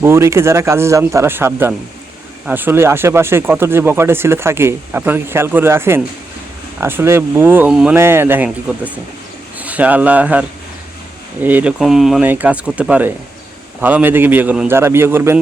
বউ রেখে যারা কাজে যান, তারা সাবধান। আসলে আশেপাশে কত যে বকাটে ছেলে থাকে, আপনারা কি খেয়াল করে রাখেন? আসলে বউ মানে দেখেন কি করতেছে। আল্লাহ আর এইরকম মানে কাজ করতে পারে। ভালো মেয়েদেরকে বিয়ে করবেন। যারা বিয়ে করবেন,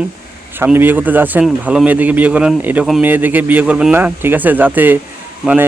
সামনে বিয়ে করতে যাচ্ছেন, ভালো মেয়েদেরকে বিয়ে করেন। এরকম মেয়েদেরকে বিয়ে করবেন না, ঠিক আছে? যাতে মানে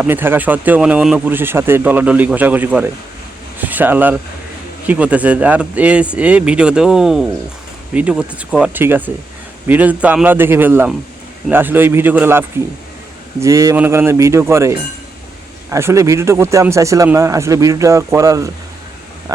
আপনি থাকা সত্ত্বেও মানে অন্য পুরুষের সাথে ডলাডলি, ঘষাঘষি করে। আল্লাহর কী করতেছে? আর এ এ ভিডিও করতে ও ভিডিও করতে কর ঠিক আছে। ভিডিও তো আমরাও দেখে ফেললাম। আসলে ওই ভিডিও করে লাভ কি? যে মনে করেন ভিডিও করে। আসলে ভিডিওটা করতে আমি চাইছিলাম না। আসলে ভিডিওটা করার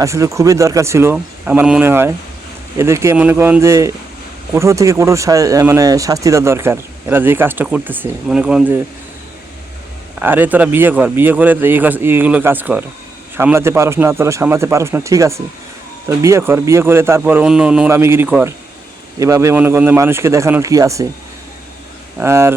আসলে খুবই দরকার ছিল, আমার মনে হয়। এদেরকে মনে করেন যে কঠোর থেকে কঠোর মানে শাস্তি দেওয়া দরকার। এরা যে কাজটা করতেছে, মনে করেন যে আরে তোরা বিয়ে কর, বিয়ে করে এইগুলো কাজ কর। সামলাতে পারস না, তোরা সামলাতে পারস না, ঠিক আছে। তো বিয়ে কর, বিয়ে করে তারপর অন্য নোংরামিগিরি কর। এভাবে মনে করেন মানুষকে দেখানোর কি আছে? আর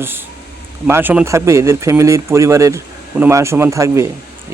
মান সম্মান থাকবে? এদের ফ্যামিলির, পরিবারের কোনো মান সম্মান থাকবে?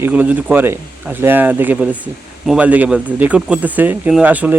এগুলো যদি করে, আসলে হ্যাঁ দেখে ফেলেছি। মোবাইল দেখে ফেলছে। রেকর্ড করতেছে, কিন্তু আসলে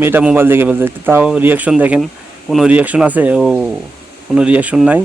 মেয়েটা মোবাইল দেখে ফেলছে। তাও রিয়াকশন দেখেন, কোনো রিয়াকশন আছে? ও, কোনো রিয়াকশন নাই,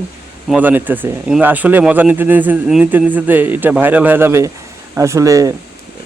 মজা নিতেছে। কিন্তু আসলে মজা নিতে নিতে নিতে এটা ভাইরাল হয়ে যাবে, আসলে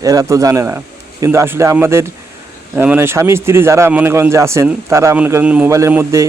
এরা তো জানে না। কিন্তু আসলে আমাদের মানে স্বামী স্ত্রী যারা মনে করেন যে আছেন, তারা মনে করেন মোবাইলের মধ্যে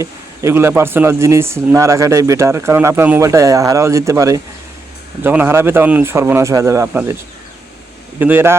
এগুলা পার্সোনাল জিনিস না রাখাটাই বেটার কারণ আপনার মোবাইলটা হারাও যেতে পারে। যখন হারাবে তখন সর্বনাশ হয়ে যাবে আপনাদের। কিন্তু এরা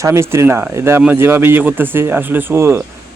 স্বামী স্ত্রী না, এরা আমরা যেভাবে ইয়ে করতেছে, আসলে চোর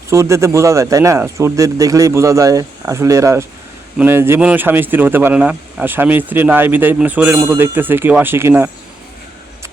চোরদেরতে বোঝা যায়, তাই না? চোরদের দেখলেই বোঝা যায় আসলে এরা মানে জীবনেও স্বামী স্ত্রী হতে পারে না। আর স্বামী স্ত্রী না বিদায় মানে চোরের মতো দেখতেছে কেউ আসে কি না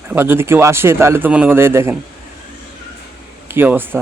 আবার যদি কেউ আসে তাহলে তো মনে করেন দেখেন কি অবস্থা।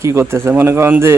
কি করতেছে? মনে করেন যে,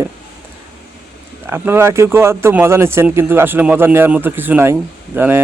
আপনারা কেউ কেউ তো মজা নিচ্ছেন, কিন্তু আসলে মজা নেওয়ার মতো কিছু নাই। মানে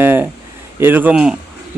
এরকম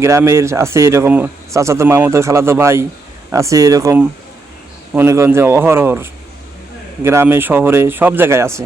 গ্রামের আছে এরকম চাচাতো মামাতো খালাতো ভাই, আছে এরকম মনে করেন যে অহরহর গ্রামে, শহরে, সব জায়গায় আছে।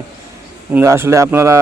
কিন্তু আসলে আপনারা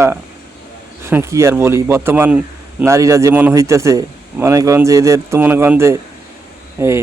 কি আর বলি, বর্তমান নারীরা যেমন হইতেছে, মনে করেন যে এদের তো মনে করেন যে, এই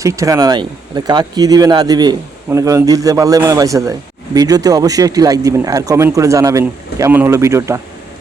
ঠিক ঠিকানা নাই। এটা কাক কী দিবে, না দিবে, মনে করেন দিতে পারলে মনে বাইসা যায় ভিডিওতে অবশ্যই একটি লাইক দিবেন আর কমেন্ট করে জানাবেন কেমন হলো ভিডিওটা।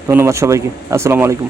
ধন্যবাদ সবাইকে। আসসালামু আলাইকুম।